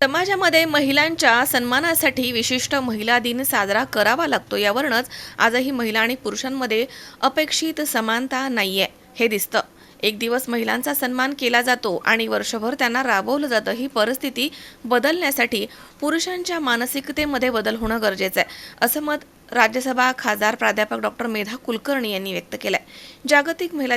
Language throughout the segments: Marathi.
समाजामध्ये महिलांच्या सन्मानासाठी विशिष्ट महिला दिन साजरा करावा लागतो यावरूनच आजही महिला आणि पुरुषांमध्ये अपेक्षित समानता नाहीये हे दिसतं. एक दिवस महिलांचा सन्मान केला जातो आणि वर्षभर त्यांना राबवलं जातं. ही परिस्थिती बदलण्यासाठी पुरुषांच्या मानसिकतेमध्ये बदल होणं गरजेचं आहे असं मत राज्यसभा खासदार प्राध्यापक डॉक्टर मेधा कुलकर्णी यांनी व्यक्त केलं आहे जागतिक महिला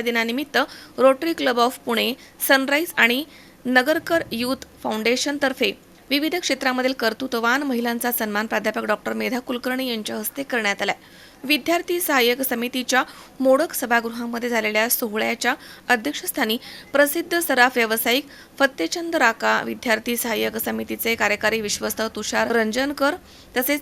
दिनानिमित्त Rotary Club of Pune Sunrise आणि नगरकर यूथ फाउंडेशनतर्फे विविध क्षेत्रामधील कर्तृत्ववान महिलांचा सन्मान प्राध्यापक डॉक्टर मेधा कुलकर्णी यांच्या हस्ते करण्यात आलाय. विद्यार्थी सहाय्यक समितीच्या मोडक सभागृहामध्ये झालेल्या सोहळ्याच्या अध्यक्षस्थानी प्रसिद्ध सराफ व्यावसायिक फत्तेचंद राका विद्यार्थी सहाय्यक समितीचे कार्यकारी विश्वस्त तुषार रंजनकर तसेच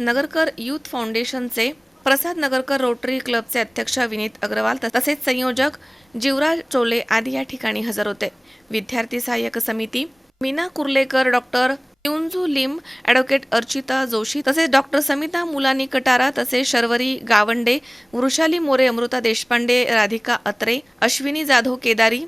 नगरकर युथ फाउंडेशनचे प्रसाद नगरकर रोटरी क्लबचे अध्यक्ष विनीत अग्रवाल तसेच संयोजक जीवराज चोले आदी या ठिकाणी हजर होते. विद्यार्थी सहाय्यक समिती Meena Kurlekar doctor Yunju Lim advocate Archita Joshi तसेच डॉक्टर समिता मुलानी कटारा तसेच शर्वरी गावंडे वृषाली मोरे अमृता देशपांडे राधिका अत्रे अश्विनी जाधव केदारी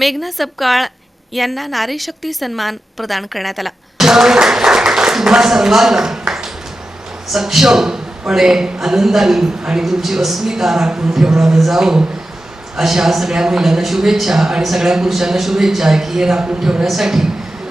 मेघना सपकाळ यांना नारी शक्ती सन्मान प्रदान करण्यात आला. सक्षमपणे आनंदाने आणि तुमची अस्मिता राखून ठेवणारं जावं अशा सगळ्या महिलांना शुभेच्छा आणि सगळ्या पुरुषांना शुभेच्छा की हे राखून ठेवण्यासाठी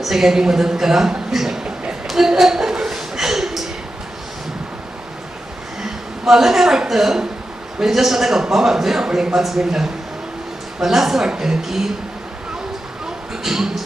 सगळ्यांनी मदत करा. मला काय वाटतं म्हणजे जस्ट आता गप्पा मारतोय आपण एक पाच मिनिटं. मला असं वाटतं की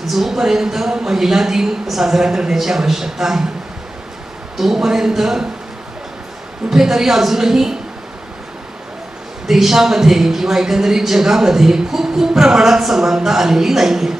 जोपर्यंत महिला दिन साजरा करण्याची आवश्यकता आहे तोपर्यंत कुठेतरी अजूनही देशामध्ये किंवा एकंदरीत जगामध्ये खूप खूप प्रमाणात समानता आलेली नाहीये.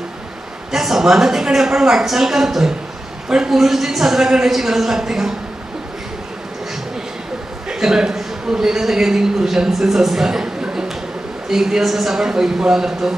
त्या समानतेकडे आपण वाटचाल करतोय. पण पुरुष दिन साजरा करण्याची गरज लागते का? कारण उरलेले सगळे दिन पुरुषांचेच असतात. एक दिवस कसा आपण बैलपोळा करतो.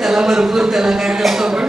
त्याला भरपूर त्याला काय करतो आपण?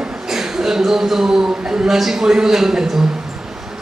तर तो तो पूर्णाची पोळी वगैरे देतो.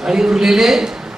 आणि उरलेले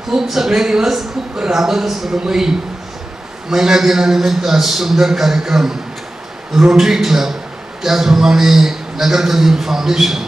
खूप सगळे दिवस खूप राबत असतो तो बैल. महिला दिनानिमित्त आज सुंदर कार्यक्रम. रोटरी क्लब त्याचप्रमाणे नगर फाउंडेशन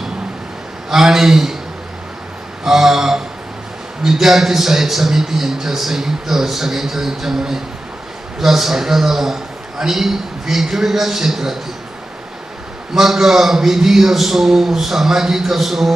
आणि विद्यार्थी साहित्य समिती यांच्या संयुक्त सगळ्यांच्या त्यांच्यामुळे जो साजरा झाला आणि वेगवेगळ्या क्षेत्रातील. मग विधी असो सामाजिक असो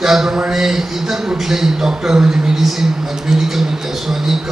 त्याप्रमाणे इतर कुठलेही डॉक्टर म्हणजे मेडिसिन मेडिकलमध्ये म्हणजे म्हणजे असो अनेक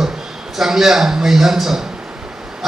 चांगल्या महिलांचा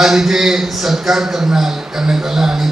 आज इथे सत्कार करणार करण्यात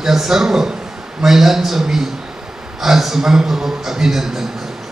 त्या सर्व महिलांचं मी आज मनपूर्वक अभिनंदन करतो.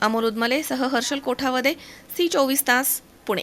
अमोल उदमले सह हर्षल कोठावदे सी चोवीस तास पुणे.